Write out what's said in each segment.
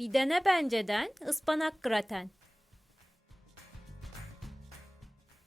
Bir dene benceden ıspanak graten.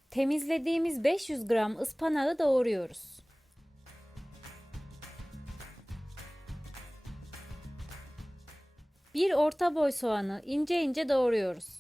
Temizlediğimiz 500 gram ıspanağı doğruyoruz. Bir orta boy soğanı ince ince doğruyoruz.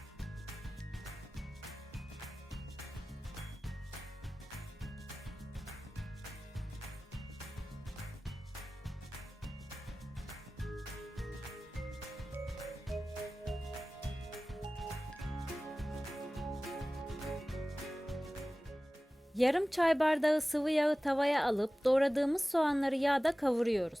Yarım çay bardağı sıvı yağı tavaya alıp doğradığımız soğanları yağda kavuruyoruz.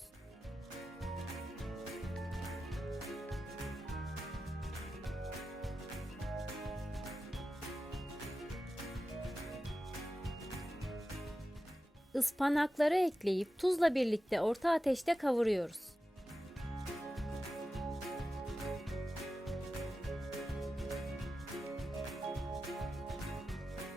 Ispanakları ekleyip tuzla birlikte orta ateşte kavuruyoruz.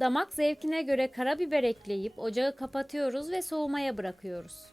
Damak zevkine göre karabiber ekleyip ocağı kapatıyoruz ve soğumaya bırakıyoruz.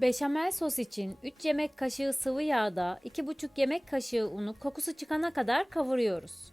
Beşamel sos için 3 yemek kaşığı sıvı yağda 2,5 yemek kaşığı unu kokusu çıkana kadar kavuruyoruz.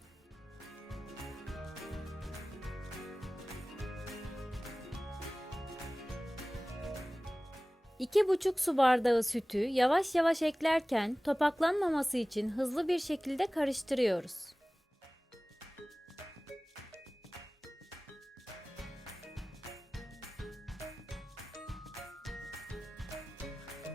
2,5 su bardağı sütü yavaş yavaş eklerken topaklanmaması için hızlı bir şekilde karıştırıyoruz.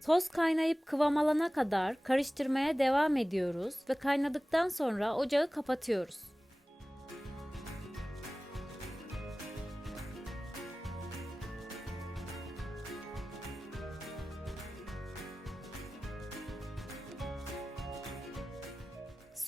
Sos kaynayıp kıvam alana kadar karıştırmaya devam ediyoruz ve kaynadıktan sonra ocağı kapatıyoruz.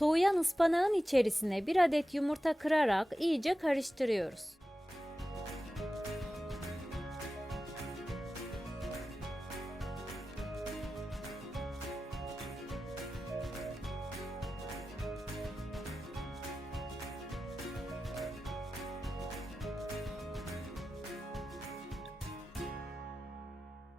Soğuyan ıspanağın içerisine bir adet yumurta kırarak iyice karıştırıyoruz.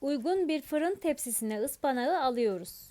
Uygun bir fırın tepsisine ıspanağı alıyoruz.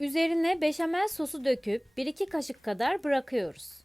Üzerine beşamel sosu döküp 1-2 kaşık kadar bırakıyoruz.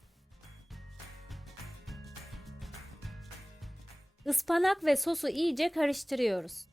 Ispanak ve sosu iyice karıştırıyoruz.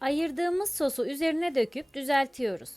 Ayırdığımız sosu üzerine döküp düzeltiyoruz.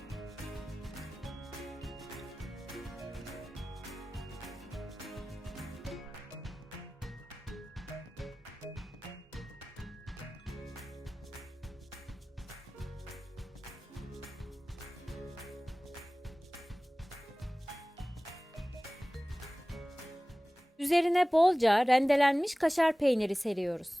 Üzerine bolca rendelenmiş kaşar peyniri seriyoruz.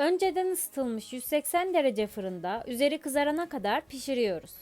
Önceden ısıtılmış 180 derece fırında üzeri kızarana kadar pişiriyoruz.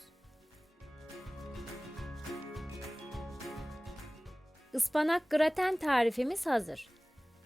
Ispanak graten tarifimiz hazır.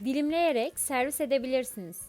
Dilimleyerek servis edebilirsiniz.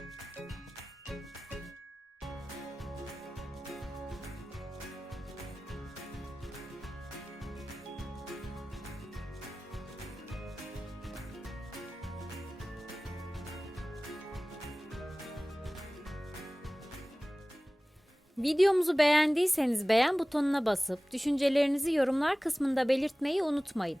Videomuzu beğendiyseniz beğen butonuna basıp düşüncelerinizi yorumlar kısmında belirtmeyi unutmayın.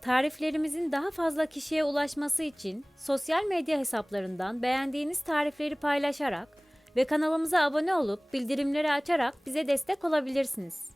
Tariflerimizin daha fazla kişiye ulaşması için sosyal medya hesaplarından beğendiğiniz tarifleri paylaşarak ve kanalımıza abone olup bildirimleri açarak bize destek olabilirsiniz.